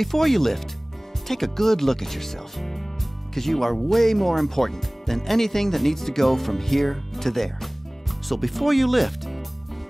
Before you lift, take a good look at yourself, because you are way more important than anything that needs to go from here to there. So before you lift,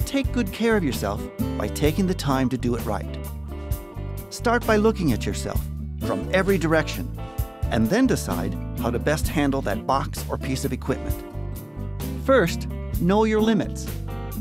take good care of yourself by taking the time to do it right. Start by looking at yourself from every direction and then decide how to best handle that box or piece of equipment. First, know your limits.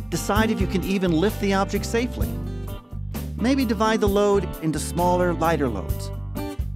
Decide if you can even lift the object safely. Maybe divide the load into smaller, lighter loads,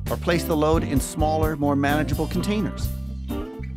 or place the load in smaller, more manageable containers.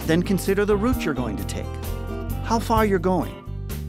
Then consider the route you're going to take, how far you're going,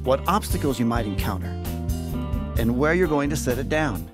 what obstacles you might encounter, and where you're going to set it down.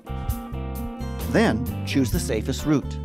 Then choose the safest route.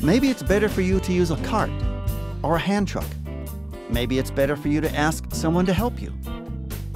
Maybe it's better for you to use a cart or a hand truck. Maybe it's better for you to ask someone to help you.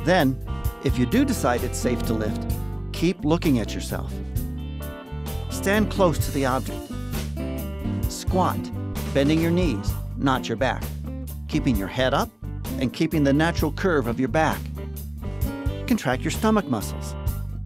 Then, if you do decide it's safe to lift, keep looking at yourself. Stand close to the object. Squat, bending your knees, not your back, keeping your head up and keeping the natural curve of your back. Contract your stomach muscles.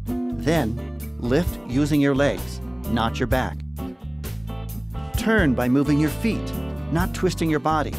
Then, lift using your legs, not your back. Turn by moving your feet, not twisting your body.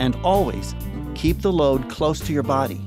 And always keep the load close to your body.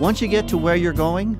Once you get to where you're going,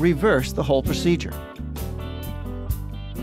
reverse the whole procedure.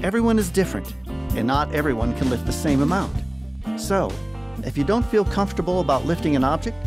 Everyone is different, and not everyone can lift the same amount. So, if you don't feel comfortable about lifting an object,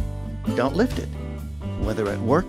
don't lift it, whether at work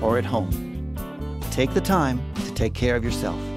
or at home. Take the time to take care of yourself.